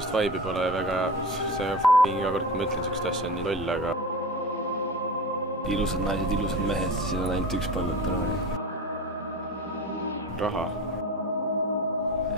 niisugust vibe'i pole väga, see iga kord, kui ma ütlen niisugust asja, on nii loll, aga ilusad naised, ilusad mehed, siin on ainult üks põllutamine. raha.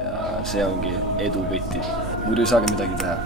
ja see ongi edu võti. muidu ei saagi midagi teha.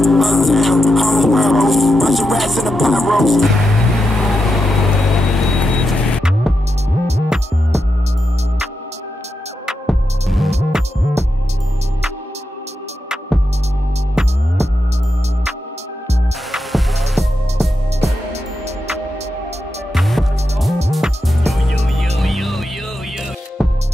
Uptown, Harlem World, bunch of rats in the pyros.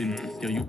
Kohta, kus me enne olime. hoidke kinni!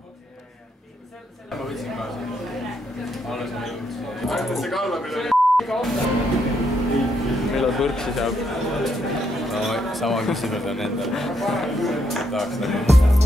alles ma jõudsin ja ju- millal purksi saab? no sama küsimus on endal. tahaks nagu.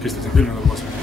que esta temporada não vai ser.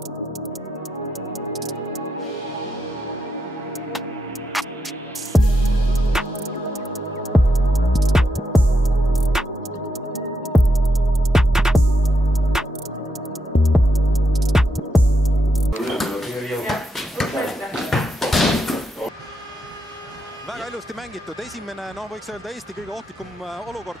Väga ilusti mängitud, esimene, no võiks öelda Eesti kõige ohtlikum äh, olukord.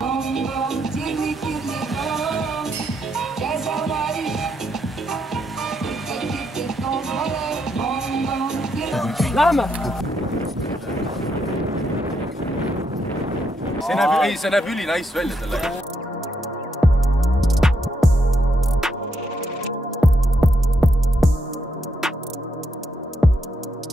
see näeb, ei, see näeb ülinais välja sellega.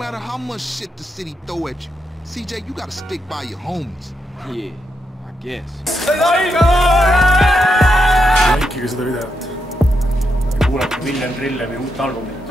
Matter how much shit the city throw at you. CJ, you gotta stick by your homies. Yeah, I guess. jälgige seda videot. kuulake Villem Trillevi uut albumit.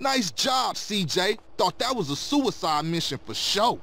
Nice job, CJ. Thought that was a suicide mission for sure.